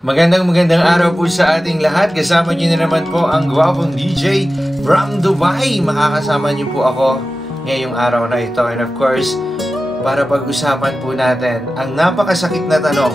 Magandang magandang araw po sa ating lahat. Kasama niyo na naman po ang gwapong DJ from Dubai. Makakasama niyo po ako ngayong araw na ito. And of course, para pag-usapan po natin ang napakasakit na tanong.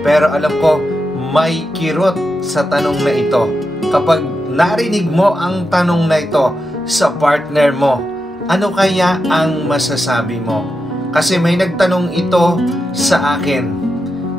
Pero alam ko, may kirot sa tanong na ito. Kapag narinig mo ang tanong na ito sa partner mo, ano kaya ang masasabi mo? Kasi may nagtanong ito sa akin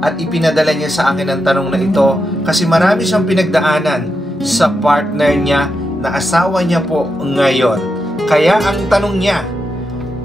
at ipinadala niya sa akin ang tanong na ito kasi marami siyang pinagdaanan sa partner niya na asawa niya po ngayon. Kaya ang tanong niya,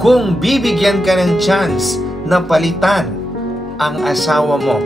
kung bibigyan ka ng chance na palitan ang asawa mo,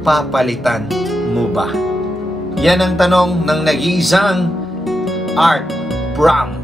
papalitan mo ba? Yan ang tanong ng nag-iisang Art from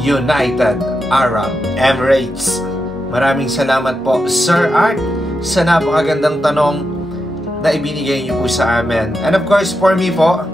United Arab Emirates. Maraming salamat po, Sir Art sa napakagandang tanong na ibinigay niyo po sa amin. And of course, for me po,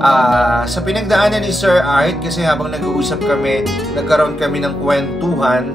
uh, sa pinagdaanan ni Sir Art, kasi habang nag-uusap kami, nagkaroon kami ng kwentuhan,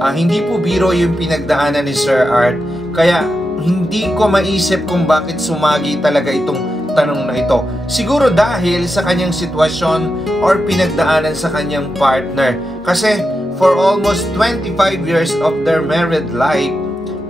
uh, hindi po biro yung pinagdaanan ni Sir Art. Kaya hindi ko maisip kung bakit sumagi talaga itong tanong na ito. Siguro dahil sa kanyang sitwasyon or pinagdaanan sa kanyang partner. Kasi for almost 25 years of their married life,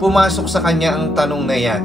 pumasok sa kanya ang tanong na yan.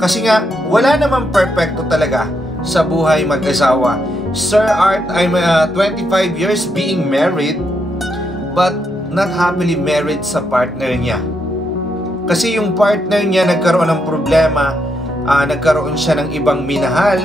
Kasi nga, wala namang perfecto talaga sa buhay mag-asawa. Sir Art, I'm uh, 25 years being married, but not happily married sa partner niya. Kasi yung partner niya nagkaroon ng problema, uh, nagkaroon siya ng ibang minahal,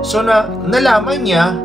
so na nalaman niya,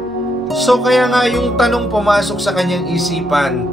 so kaya nga yung tanong pumasok sa kanyang isipan,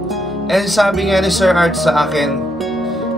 and sabi nga ni Sir Art sa akin,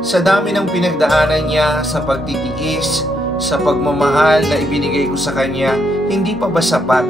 sa dami ng pinagdaanan niya sa pagtitiis, sa pagmamahal na ibinigay ko sa kanya, hindi pa ba sapat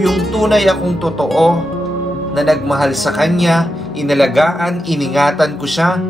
yung tunay akong totoo na nagmahal sa kanya, inalagaan, iningatan ko siya,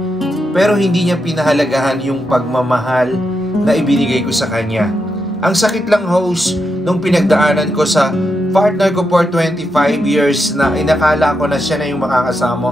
pero hindi niya pinahalagahan yung pagmamahal na ibinigay ko sa kanya. Ang sakit lang host nung pinagdaanan ko sa partner ko for 25 years na inakala ko na siya na yung makakasama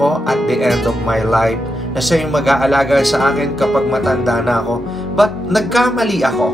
ko at the end of my life na siya yung mag-aalaga sa akin kapag matanda na ako. But nagkamali ako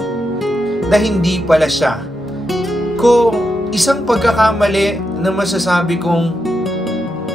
na hindi pala siya. Kung isang pagkakamali na masasabi kong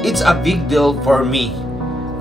it's a big deal for me.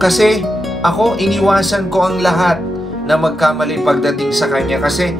Kasi ako iniwasan ko ang lahat na magkamali pagdating sa kanya kasi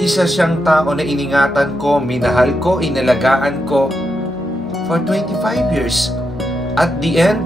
isa siyang tao na iningatan ko, minahal ko, inalagaan ko for 25 years. At the end,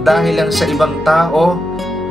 dahil lang sa ibang tao,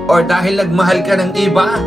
or dahil nagmahal ka ng iba,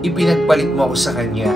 ipinagpalit mo ako sa kanya.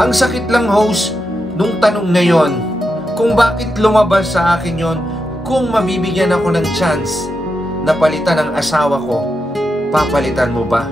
Ang sakit lang host nung tanong na yon, kung bakit lumabas sa akin yon, kung mabibigyan ako ng chance na palitan ang asawa ko, papalitan mo ba?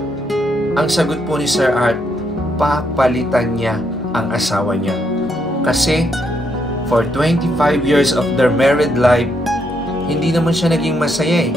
Ang sagot po ni Sir Art, papalitan niya ang asawa niya. Kasi for 25 years of their married life, hindi naman siya naging masaya eh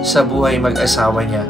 sa buhay mag-asawa niya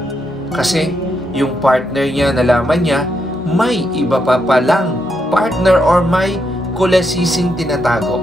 kasi yung partner niya, nalaman niya, may iba pa palang partner or may kulasising tinatago.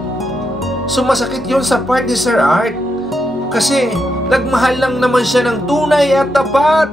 So masakit yon sa part ni Sir Art. Kasi nagmahal lang naman siya ng tunay at tapat.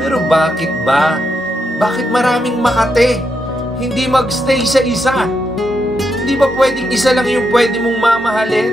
Pero bakit ba? Bakit maraming makate? Hindi magstay sa isa? Hindi ba pwedeng isa lang yung pwede mong mamahalin?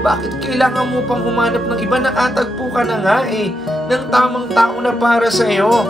Bakit kailangan mo pang humanap ng iba? Nakatagpo ka na nga eh, ng tamang tao na para sa iyo.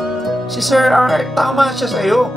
Si Sir R, tama siya sa iyo.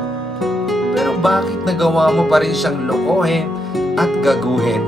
Pero bakit nagawa mo pa rin siyang lokohin at gaguhin?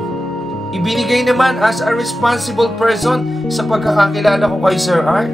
Ibinigay naman as a responsible person sa pagkakakilala ko kay Sir R.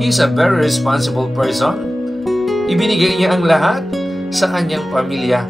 He's a very responsible person. Ibinigay niya ang lahat sa kanyang pamilya.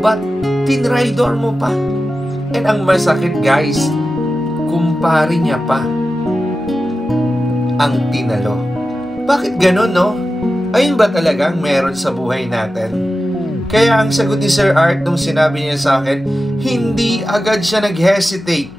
But tinraidor mo pa. And ang masakit guys, kumpare niya pa ang tinalo. Bakit ganun, no? Ayun ba talagang meron sa buhay natin? Kaya ang sagot ni Sir Art nung sinabi niya sa akin, hindi agad siya nag-hesitate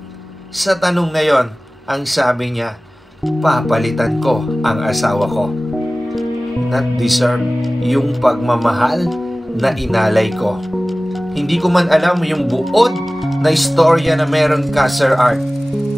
sa tanong ngayon. Ang sabi niya, papalitan ko ang asawa ko. Not deserve yung pagmamahal na inalay ko. Hindi ko man alam yung buod na istorya na meron ka, Sir Art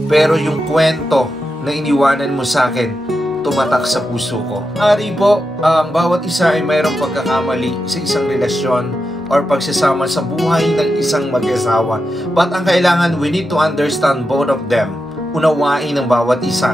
pero yung kwento na iniwanan mo sa akin, tumatak sa puso ko. Ari po, ang bawat isa ay mayroong pagkakamali sa isang relasyon or pagsasama sa buhay ng isang mag-asawa. But ang kailangan, we need to understand both of them. Unawain ng bawat isa.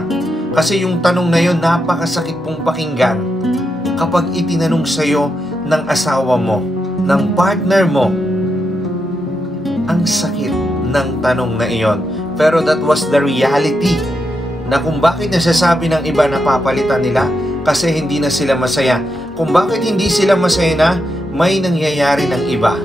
Kasi yung tanong na yun, napakasakit pong pakinggan kapag itinanong sa'yo ng asawa mo, ng partner mo, ang sakit ng tanong na iyon. Pero that was the reality na kung bakit nasasabi ng iba na papalitan nila kasi hindi na sila masaya. Kung bakit hindi sila masaya na may nangyayari ng iba.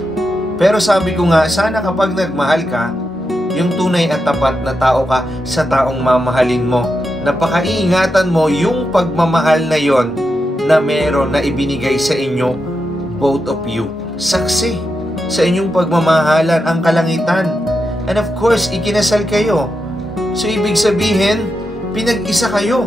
Pero sabi ko nga, sana kapag nagmahal ka, yung tunay at tapat na tao ka sa taong mamahalin mo. Napakaiingatan mo yung pagmamahal na yon na meron na ibinigay sa inyo, both of you. Saksi sa inyong pagmamahalan ang kalangitan. And of course, ikinasal kayo. So ibig sabihin, pinag-isa kayo.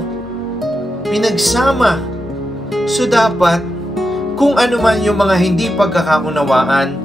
Pinagsama. So dapat, kung ano man yung mga hindi pagkakaunawaan,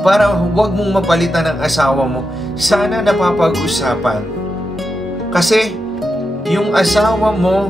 para huwag mong mapalitan ang asawa mo, sana napapag-usapan. Kasi, yung asawa mo,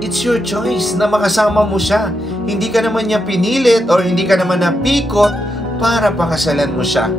it's your choice na makasama mo siya. Hindi ka naman niya pinilit or hindi ka naman napikot para pakasalan mo siya.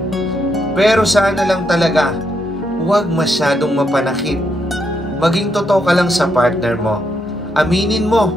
Pero sana lang talaga, huwag masyadong mapanakit. Maging totoo ka lang sa partner mo. Aminin mo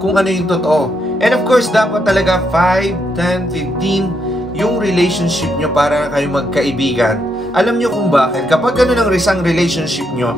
kung ano yung totoo And of course, dapat talaga 5, 10, 15 yung relationship nyo para kayo magkaibigan. Alam nyo kung bakit? Kapag ganun ang isang relationship nyo,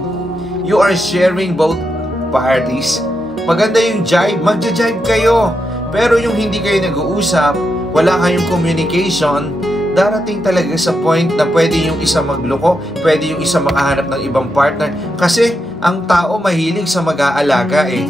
you are sharing both parties. Maganda yung jive, magja-jive kayo. Pero yung hindi kayo nag-uusap, wala kayong communication, darating talaga sa point na pwede yung isa magloko, pwede yung isa makahanap ng ibang partner. Kasi ang tao mahilig sa mag-aalaga eh.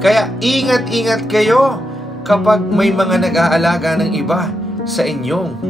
Kaya ingat-ingat kayo kapag may mga nag-aalaga ng iba sa inyong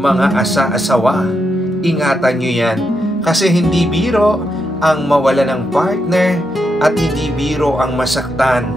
mga asa-asawa. Ingatan nyo yan kasi hindi biro ang mawala ng partner at hindi biro ang masaktan.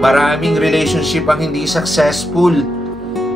Maraming relationship ang hindi successful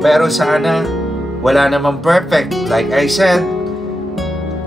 pero sana wala namang perfect like I said.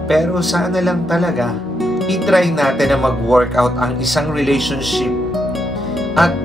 Pero sana lang talaga itry natin na mag-workout ang isang relationship at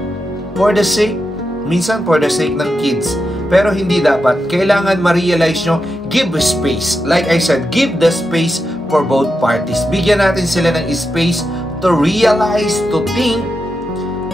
for the sake minsan for the sake ng kids. Pero hindi dapat. Kailangan ma-realize nyo, give space. Like I said, give the space for both parties. Bigyan natin sila ng space to realize, to think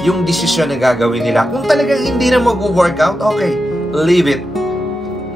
yung desisyon na gagawin nila. Kung talagang hindi na mag-workout, okay, leave it.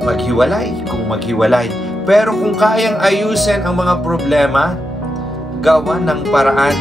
Maghiwalay kung maghiwalay. Pero kung kayang ayusin ang mga problema, gawa ng paraan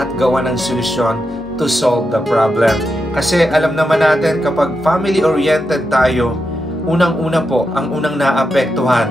at gawa ng solusyon to solve the problem. Kasi alam naman natin kapag family-oriented tayo, unang-una po, ang unang naapektuhan,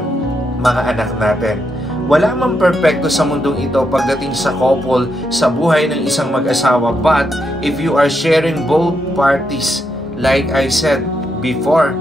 mga anak natin. Wala mang perpekto sa mundong ito pagdating sa couple, sa buhay ng isang mag-asawa. But if you are sharing both parties, like I said before,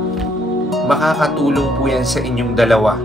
makakatulong po yan sa inyong dalawa.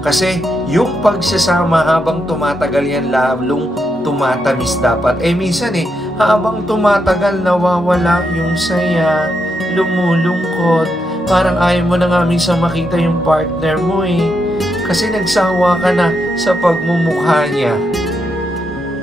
Kasi yung pagsasama habang tumatagal yan lalong tumatamis dapat. Eh minsan eh, habang tumatagal nawawala yung saya, lumulungkot. Parang ayaw mo na nga minsan makita yung partner mo eh. Kasi nagsawa ka na sa pagmumukha niya.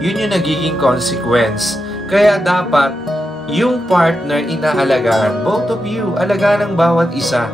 Yun yung nagiging consequence. Kaya dapat, yung partner inaalagaan, both of you, alagaan ng bawat isa.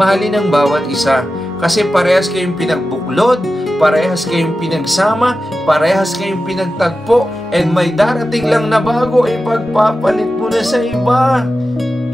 Mahalin ng bawat isa. Kasi parehas kayong pinagbuklod, parehas kayong pinagsama, parehas kayong pinagtagpo, and may darating lang na bago, ipagpapalit mo na sa iba.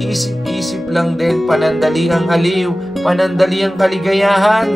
Isip-isip lang din, panandali ang aliw, panandali ang kaligayahan.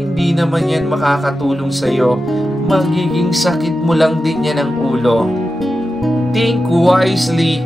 Hindi naman yan makakatulong sa iyo. Magiging sakit mo lang din yan ang ulo. Think wisely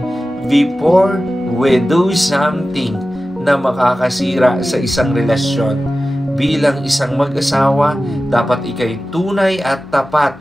before we do something na makakasira sa isang relasyon bilang isang mag-asawa, dapat ikay tunay at tapat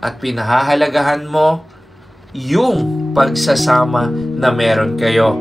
at pinahahalagahan mo yung pagsasama na meron kayo.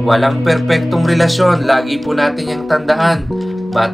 Walang perpektong relasyon, lagi po natin yung tandaan. But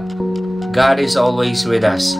God is always with us.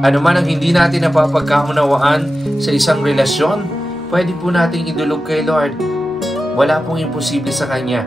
Ano man ang hindi natin napapagkaunawaan sa isang relasyon, pwede po nating idulog kay Lord. Wala pong imposible sa Kanya.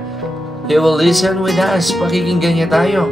He will listen with us. Pakikinggan niya tayo.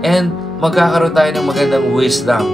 And magkakaroon tayo ng magandang wisdom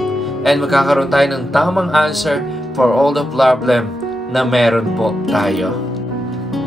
and magkakaroon tayo ng tamang answer for all the problem na meron po tayo.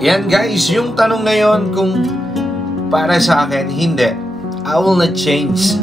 Yan guys, yung tanong na yon kung para sa akin, hindi. I will not change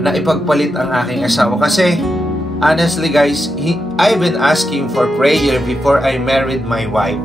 na ipagpalit ang aking asawa. Kasi, honestly guys, he, I've been asking for prayer before I married my wife.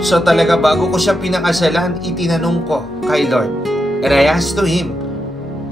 So talaga bago ko siya pinakasalan, itinanong ko kay Lord. And I asked to Him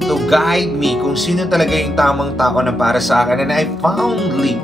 to guide me kung sino talaga yung tamang tao na para sa akin. And I foundly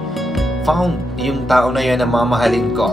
found yung tao na yun na mamahalin ko.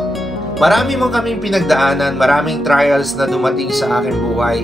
Marami mo kaming pinagdaanan, maraming trials na dumating sa akin buhay.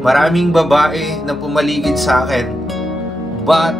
Maraming babae na pumaligid sa akin. But,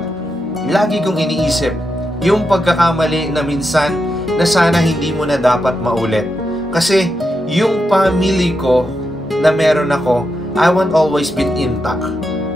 lagi kong iniisip, yung pagkakamali na minsan na sana hindi mo na dapat maulit. Kasi, yung family ko na meron ako, I want always be intact.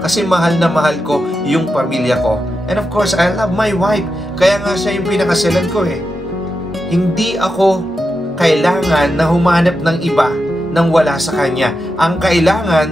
Kasi mahal na mahal ko yung pamilya ko. And of course, I love my wife. Kaya nga siya yung pinakasalan ko eh. Hindi ako kailangan na humanap ng iba nang wala sa kanya. Ang kailangan,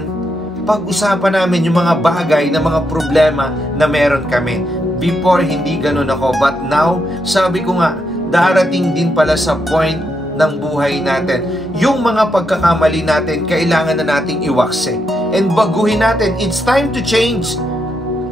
pag-usapan namin yung mga bagay na mga problema na meron kami. Before, hindi ganun ako. But now, sabi ko nga, darating din pala sa point ng buhay natin. Yung mga pagkakamali natin, kailangan na nating iwakse. And baguhin natin. It's time to change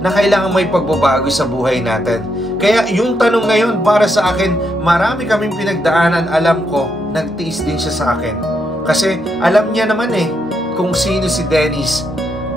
na kailangan may pagbabago sa buhay natin. Kaya yung tanong ngayon para sa akin, marami kaming pinagdaanan, alam ko, nagtiis din siya sa akin. Kasi alam niya naman eh kung sino si Dennis.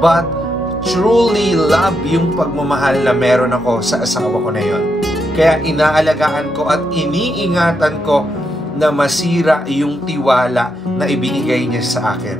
But truly love yung pagmamahal na meron ako sa asawa ko na yon. Kaya inaalagaan ko at iniingatan ko na masira yung tiwala na ibinigay niya sa akin.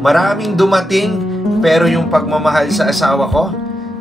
Maraming dumating pero yung pagmamahal sa asawa ko,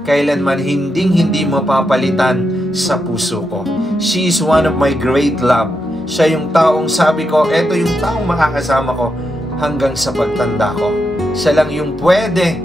kailanman hinding hindi mapapalitan sa puso ko. She is one of my great love siya yung taong sabi ko, eto yung taong makakasama ko hanggang sa pagtanda ko. Siya lang yung pwede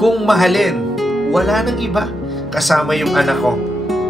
kung mahalin. Wala nang iba. Kasama yung anak ko.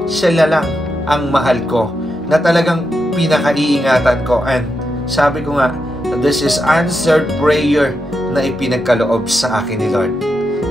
Siya lang ang mahal ko na talagang pinakaiingatan ko. And sabi ko nga, this is answered prayer na ipinagkaloob sa akin ni Lord.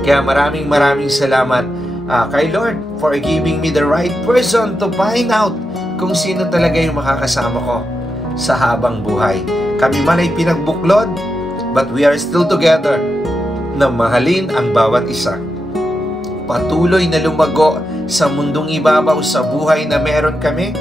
Kaya maraming maraming salamat uh, kay Lord for giving me the right person to find out kung sino talaga yung makakasama ko sa habang buhay. Kami man ay pinagbuklod, but we are still together na mahalin ang bawat isa. Patuloy na lumago sa mundong ibabaw sa buhay na meron kami,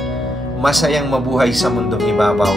masayang mabuhay sa mundong ibabaw.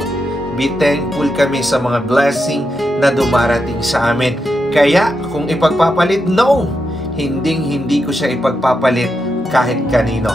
Be thankful kami sa mga blessing na dumarating sa amin. Kaya kung ipagpapalit, no! Hinding hindi ko siya ipagpapalit kahit kanino.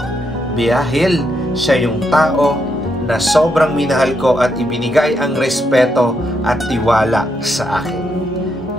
Biyahil siya yung tao na sobrang minahal ko at ibinigay ang respeto at tiwala sa akin.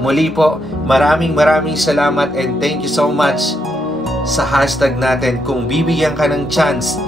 Muli po, maraming maraming salamat and thank you so much sa hashtag natin kung bibigyan ka ng chance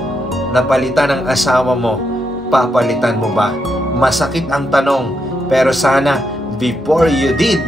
na palitan ang asawa mo, papalitan mo ba? Masakit ang tanong, pero sana before you did,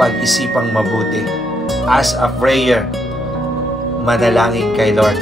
pag-isipang mabuti. As a prayer, manalangin kay Lord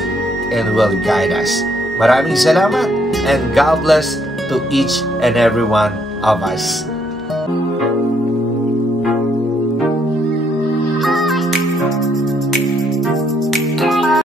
and will guide us. Maraming salamat and God bless to each and every one of us.